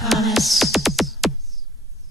promise.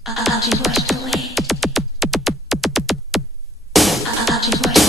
I'll be worth the wait. I'll be worth